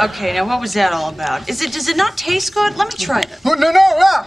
Okay, now what was that all about? Is it? Does it not taste good? Let me try it. No, no, no. ah.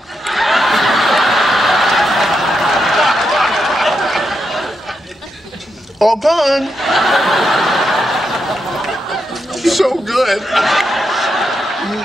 All gone. So good.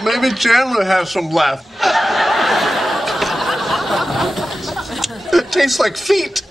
Maybe Chandler has some left. It tastes like feet.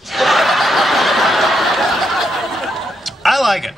I like it.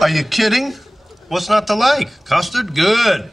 Are you kidding? What's not to like? Custard, good.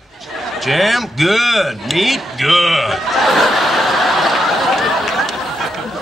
Jam, good. Meat, good.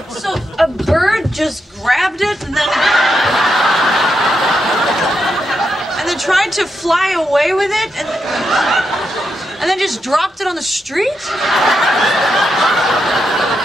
So a bird just grabbed it and then and then tried to fly away with it and and then just dropped it on the street?